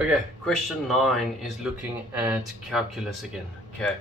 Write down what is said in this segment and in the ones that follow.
Okay, question 9 is looking at calculus again. Okay,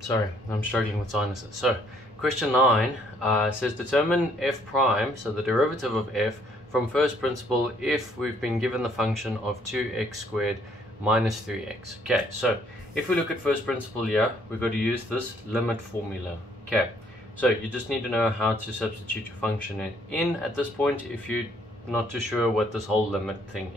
sorry, I'm struggling with sinuses. So, question 9 uh, says determine f prime, so the derivative of f, from first principle if we've been given the function of 2x squared minus 3x. Okay, so if we look at first principle here, we've got to use this limit formula. Okay, so you just need to know how to substitute your function in at this point if you're not too sure what this whole limit thing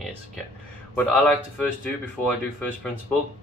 is. Okay, what I like to first do before I do first principle,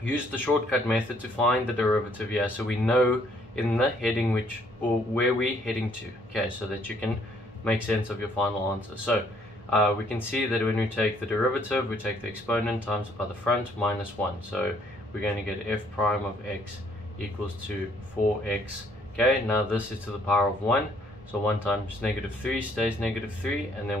use the shortcut method to find the derivative here so we know in the heading which or where we're heading to. Okay, so that you can make sense of your final answer. So uh, we can see that when we take the derivative, we take the exponent times by the front minus 1. So we're going to get f prime of x equals to 4x. Okay, now this is to the power of 1. So 1 times negative 3 stays negative 3. And then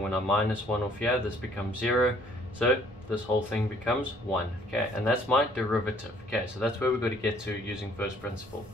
when I minus 1 off here, this becomes 0. So this whole thing becomes 1. Okay, and that's my derivative. Okay, so that's where we've got to get to using first principle.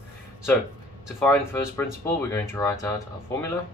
So to find first principle, we're going to write out our formula.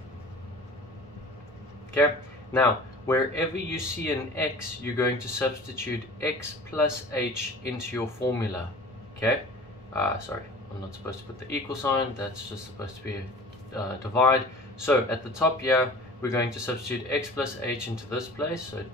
Okay, now wherever you see an x, you're going to substitute x plus h into your formula. Okay, uh, sorry, I'm not supposed to put the equal sign, that's just supposed to be a uh, divide. So at the top here, we're going to substitute x plus h into this place, so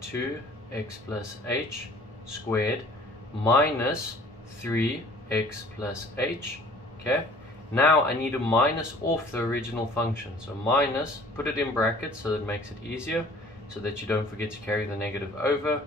2x plus h squared minus 3x plus h, okay? Now I need to minus off the original function. So minus, put it in brackets so that it makes it easier, so that you don't forget to carry the negative over,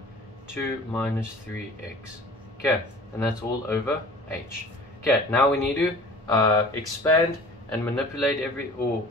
2 minus 3x. Okay, and that's all over h. Okay, now we need to uh, expand and manipulate every, or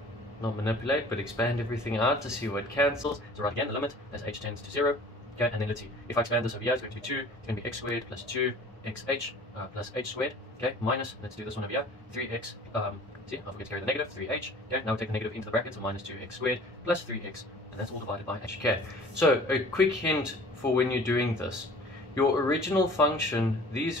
not manipulate, but expand everything out to see what cancels. So write again the limit as h tends to 0. Okay, and then let's see. If I expand this over here, it's going to be 2. It's going to be x squared plus 2xh uh, plus h squared. Okay, minus, let's do this one over here, 3x, um, see, I forget to carry the negative, 3h. Okay, now we take the negative into the brackets, so minus 2x squared plus 3x, and that's all divided by h. Okay, so a quick hint for when you're doing this. Your original function, these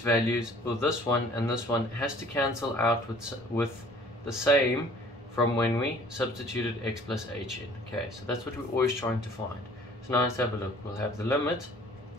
values, or this one and this one, has to cancel out with, with the same from when we substituted x plus h in. Okay, so that's what we're always trying to find. So now let's have a look. We'll have the limit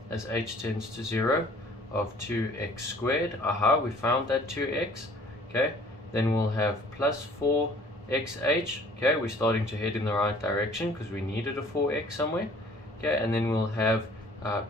as h tends to 0 of 2x squared. Aha, we found that 2x. Okay, then we'll have plus 4xh. Okay, we're starting to head in the right direction because we needed a 4x somewhere. Okay, and then we'll have uh,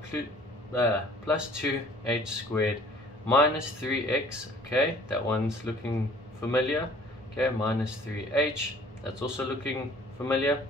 uh, plus 2h squared minus 3x. Okay, that one's looking familiar. Okay, minus 3h. That's also looking familiar.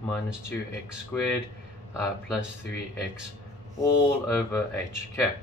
Minus 2x squared uh, plus 3x all over h. Okay,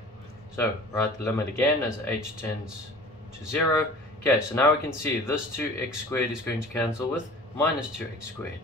so write the limit again as h tends to 0. Okay, so now we can see this 2x squared is going to cancel with minus 2x squared.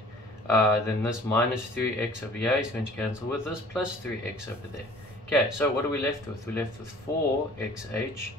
Uh, then this minus 3x over here is going to cancel with this plus 3x over there. Okay, so what are we left with? We're left with 4xh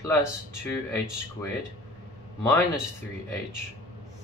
plus 2h squared minus 3h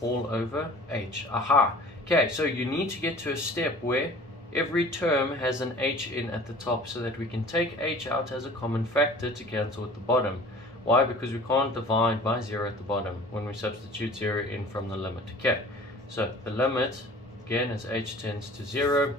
all over h. Aha! Okay, so you need to get to a step where every term has an h in at the top so that we can take h out as a common factor to cancel at the bottom. Why? Because we can't divide by 0 at the bottom when we substitute 0 in from the limit. Okay, so the limit, again, as h tends to 0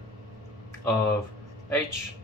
of h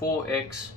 4x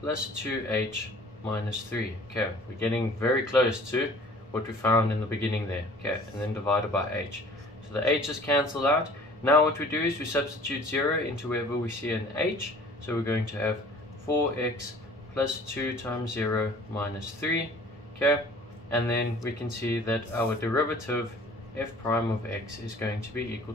plus 2h minus 3. Okay, we're getting very close to what we found in the beginning there. Okay, and then divided by h. So the h is cancelled out. Now what we do is we substitute 0 into wherever we see an h. So we're going to have 4x plus 2 times 0 minus 3. Okay, and then we can see that our derivative f prime of x is going to be equal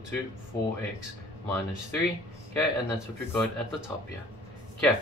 to 4x minus 3. Okay, and that's what we got at the top here. Okay,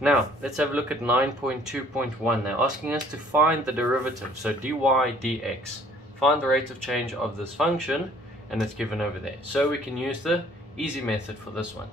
now let's have a look at 9.2.1. They're asking us to find the derivative, so dy dx. Find the rate of change of this function and it's given over there. So we can use the easy method for this one.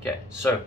Okay, so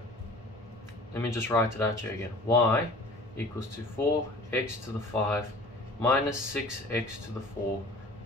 let me just write it out here again. y equals to 4x to the 5 minus 6x to the 4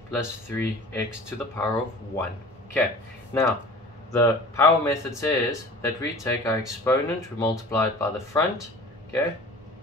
plus 3x to the power of 1. Okay, now the power method says that we take our exponent, we multiply it by the front, okay,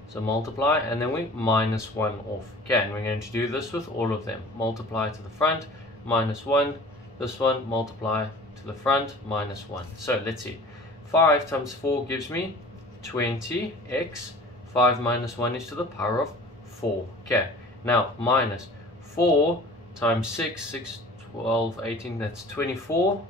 so multiply, and then we minus 1 off. Okay, and we're going to do this with all of them. Multiply to the front, minus 1, this one multiply to the front minus 1. So let's see. 5 times 4 gives me 20x. 5 minus 1 is to the power of 4. Okay, now minus 4 times 6, 6, 12, 18, that's 24.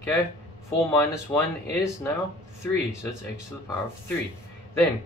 Okay, 4 minus 1 is now 3, so it's x to the power of 3. Then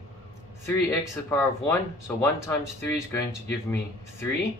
3x to the power of 1, so 1 times 3 is going to give me 3.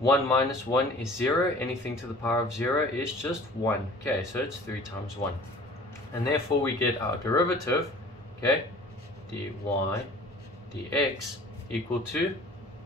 1 minus 1 is 0, anything to the power of 0 is just 1. Okay, so it's 3 times 1. And therefore we get our derivative, okay, dy dx equal to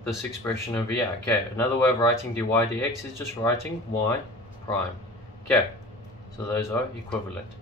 this expression over here. Okay, another way of writing dy dx is just writing y prime. Okay, so those are equivalent.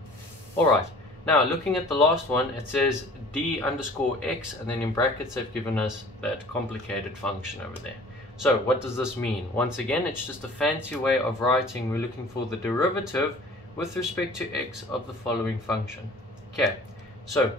Alright, now looking at the last one, it says d underscore x, and then in brackets they've given us that complicated function over there. So what does this mean? Once again, it's just a fancy way of writing, we're looking for the derivative with respect to x of the following function. Okay, so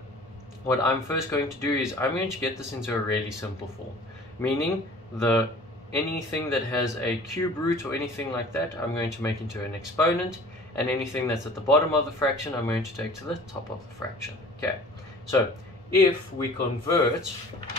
what I'm first going to do is I'm going to get this into a really simple form, meaning the anything that has a cube root or anything like that, I'm going to make into an exponent, and anything that's at the bottom of the fraction, I'm going to take to the top of the fraction. Okay, so if we convert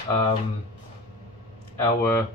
um, our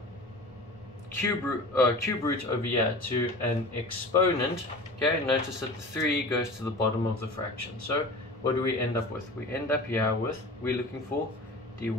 cube root, uh, cube root over here to an exponent, okay, notice that the 3 goes to the bottom of the fraction. So what do we end up with? We end up here with, we're looking for dy,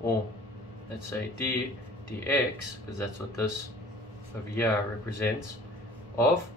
or let's say d dx, because that's what this over here represents, of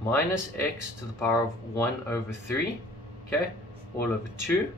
minus x to the power of 1 over 3, okay, all over 2,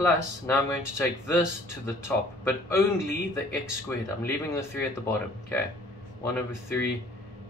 plus, now I'm going to take this to the top, but only the x squared. I'm leaving the 3 at the bottom, okay, 1 over 3,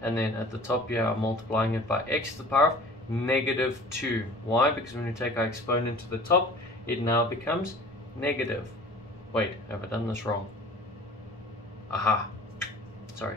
and then at the top here I'm multiplying it by x to the power of negative 2. Why? Because when we take our exponent to the top, it now becomes negative. Wait, have I done this wrong? Aha. Sorry.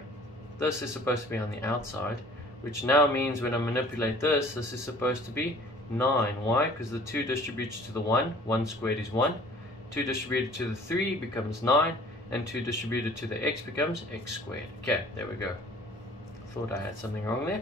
This is supposed to be on the outside, which now means when I manipulate this, this is supposed to be 9. Why? Because the 2 distributes to the 1. 1 squared is 1. 2 distributed to the 3 becomes 9. And 2 distributed to the x becomes x squared. Okay, there we go. Thought I had something wrong there.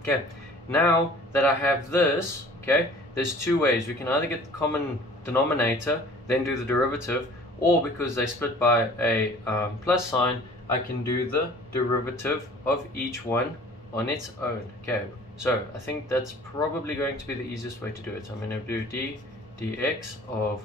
Okay, now that I have this, okay, there's two ways. We can either get the common denominator, then do the derivative, or because they split by a um, plus sign, I can do the derivative of each one on its own. Okay, so I think that's probably going to be the easiest way to do it. So I'm going to do d dx of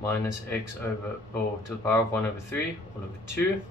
minus x over, or to the power of 1 over 3, all over 2,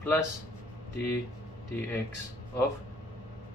plus d dx of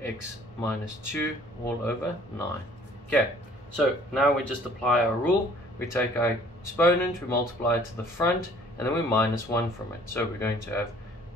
x minus 2 all over 9. Okay, so now we just apply our rule. We take our exponent, we multiply it to the front, and then we minus 1 from it. So we're going to have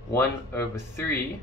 1 over 3,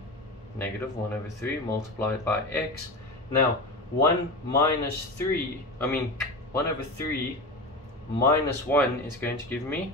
negative 1 over 3, multiplied by x. Now, 1 minus 3, I mean, 1 over 3 minus 1 is going to give me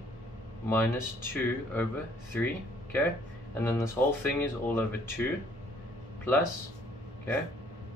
minus 2 over 3, okay? And then this whole thing is all over 2 plus, okay?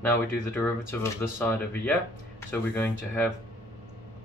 Now we do the derivative of this side over here. So we're going to have,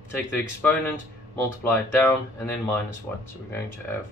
take the exponent, multiply it down, and then minus 1. So we're going to have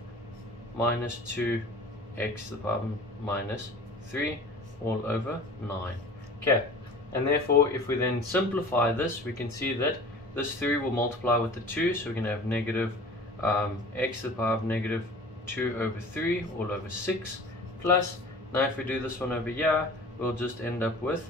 minus 2x to the power minus 3 all over 9. Okay, and therefore if we then simplify this, we can see that this 3 will multiply with the 2, so we're going to have negative um, x to the power of negative 2 over 3 all over 6 plus, now if we do this one over here, we'll just end up with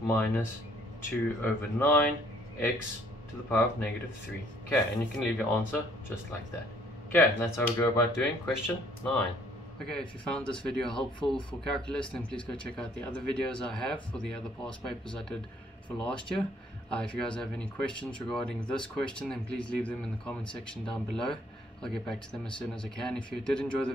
minus 2 over 9 x to the power of negative 3. Okay, and you can leave your answer just like that. Okay, and that's how we go about doing question 9. Okay, if you found this video helpful for calculus, then please go check out the other videos I have for the other past papers I did for last year. Uh, if you guys have any questions regarding this question, then please leave them in the comment section down below. I'll get back to them as soon as I can. If you did enjoy the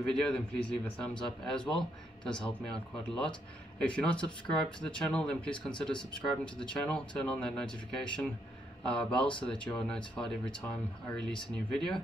video, then please leave a thumbs up as well. It does help me out quite a lot. If you're not subscribed to the channel, then please consider subscribing to the channel. Turn on that notification uh, bell so that you are notified every time I release a new video.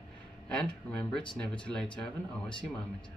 And remember, it's never too late to have an OIC moment.